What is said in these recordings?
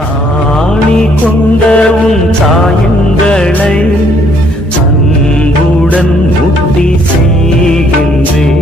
ஆணி கொண்ட உன் காயங்களை அன்புடன் முத்தி செய்கின்றேன்.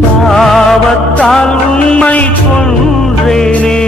பாவத்தால் உம்மை கொன்றேனே.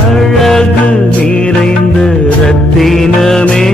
அழகு நிறைந்த ரத்தினமே.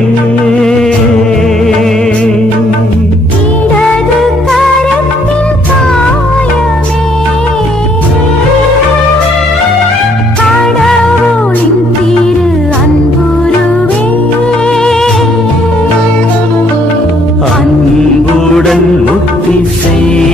அன்புடன் முக்தி செய்கின்றேன்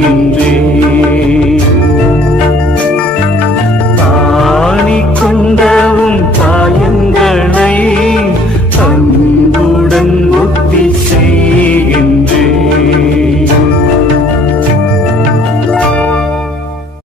செய்கின்றேன் ஆணிக்கொண்ட